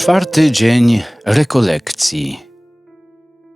Czwarty dzień rekolekcji.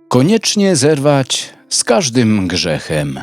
Koniecznie zerwać z każdym grzechem.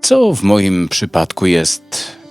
Co w moim przypadku jest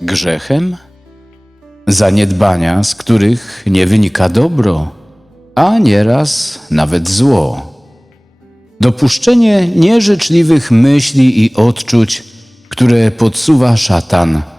grzechem? Zaniedbania, z których nie wynika dobro, a nieraz nawet zło. Dopuszczenie nieżyczliwych myśli i odczuć, które podsuwa szatan –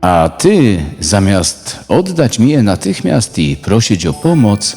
a ty, zamiast oddać mi je natychmiast i prosić o pomoc,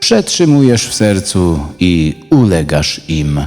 przetrzymujesz w sercu i ulegasz im.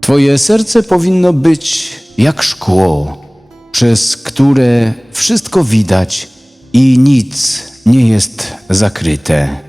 Twoje serce powinno być jak szkło, przez które wszystko widać i nic nie jest zakryte.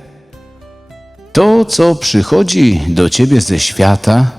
To, co przychodzi do ciebie ze świata,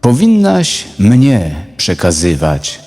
powinnaś mnie przekazywać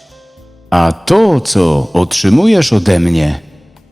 a to, co otrzymujesz ode mnie,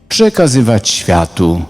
przekazywać światu,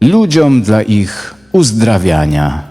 ludziom dla ich uzdrawiania.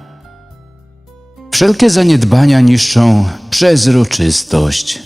Wszelkie zaniedbania niszczą przezroczystość.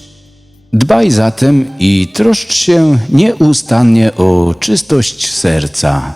Dbaj zatem i troszcz się nieustannie o czystość serca.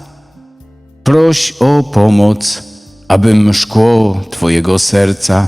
Proś o pomoc, abym szkło Twojego serca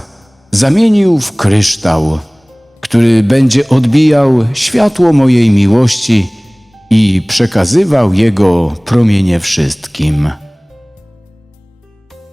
zamienił w kryształ który będzie odbijał światło mojej miłości i przekazywał jego promienie wszystkim.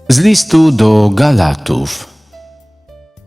Z listu do Galatów.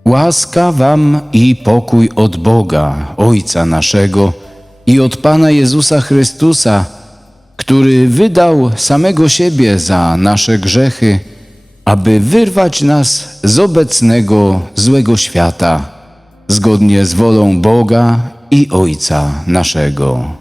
Łaska wam i pokój od Boga, Ojca naszego i od Pana Jezusa Chrystusa, który wydał samego siebie za nasze grzechy, aby wyrwać nas z obecnego złego świata zgodnie z wolą Boga i Ojca naszego.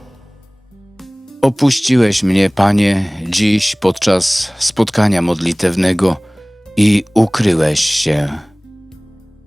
Opuściłeś mnie, Panie, dziś podczas spotkania modlitewnego i ukryłeś się.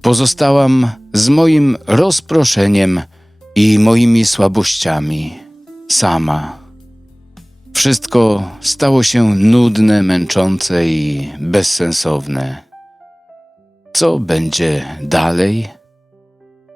Pozostałam z moim rozproszeniem i moimi słabościami sama. Wszystko stało się nudne, męczące i bezsensowne. Co będzie dalej?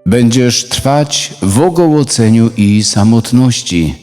Będziesz trwać w ogołoceniu i samotności,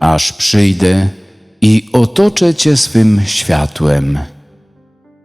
aż przyjdę i otoczę cię swym światłem.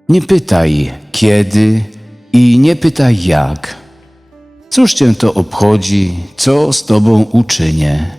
Nie pytaj kiedy i nie pytaj jak. Cóż cię to obchodzi, co z tobą uczynię?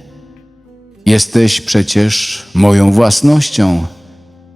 Jesteś przecież moją własnością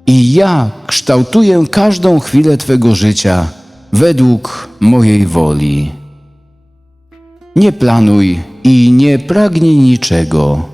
i ja kształtuję każdą chwilę twego życia według mojej woli. Nie planuj i nie pragnij niczego.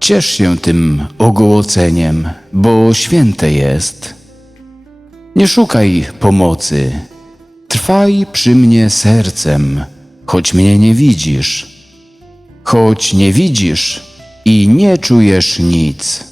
Ciesz się tym ogołoceniem, bo święte jest. Nie szukaj pomocy. Trwaj przy mnie sercem, choć mnie nie widzisz. Choć nie widzisz i nie czujesz nic.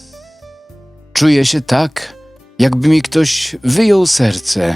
Czuję się tak, jakby mi ktoś wyjął serce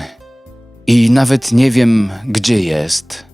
i nawet nie wiem, gdzie jest.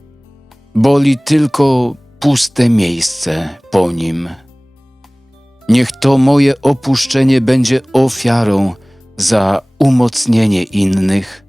Boli tylko puste miejsce po nim. Niech to moje opuszczenie będzie ofiarą za umocnienie innych,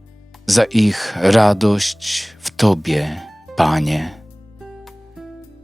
za ich radość w Tobie, Panie.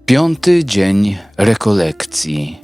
Piąty dzień rekolekcji.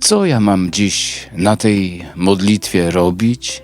Co ja mam dziś na tej modlitwie robić?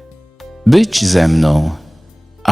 Być ze mną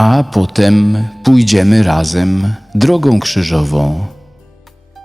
a potem pójdziemy razem drogą krzyżową.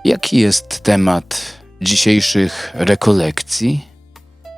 Jaki jest temat dzisiejszych rekolekcji?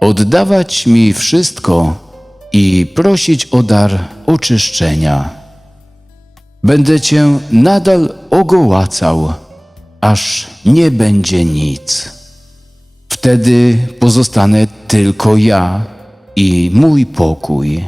Oddawać mi wszystko i prosić o dar oczyszczenia. Będę Cię nadal ogołacał, aż nie będzie nic. Wtedy pozostanę tylko ja i mój pokój.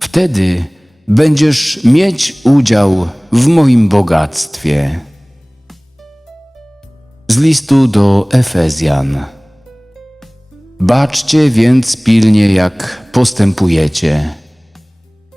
Wtedy będziesz mieć udział w moim bogactwie. Z listu do Efezjan. Baczcie więc pilnie, jak postępujecie.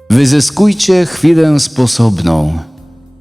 Wyzyskujcie chwilę sposobną,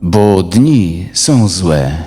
bo dni są złe.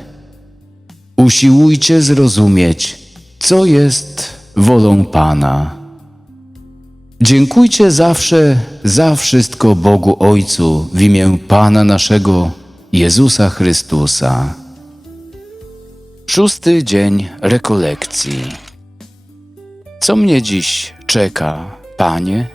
Usiłujcie zrozumieć, co jest wolą Pana. Dziękujcie zawsze za wszystko Bogu Ojcu w imię Pana naszego Jezusa Chrystusa. Szósty dzień rekolekcji. Co mnie dziś czeka, Panie?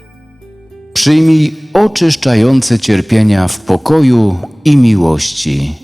Przyjmij oczyszczające cierpienia w pokoju i miłości.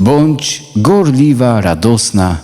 Bądź gorliwa, radosna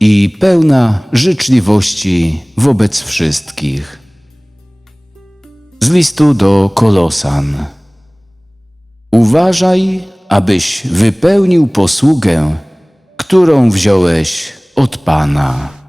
i pełna życzliwości wobec wszystkich. Z listu do Kolosan. Uważaj, abyś wypełnił posługę, którą wziąłeś od Pana.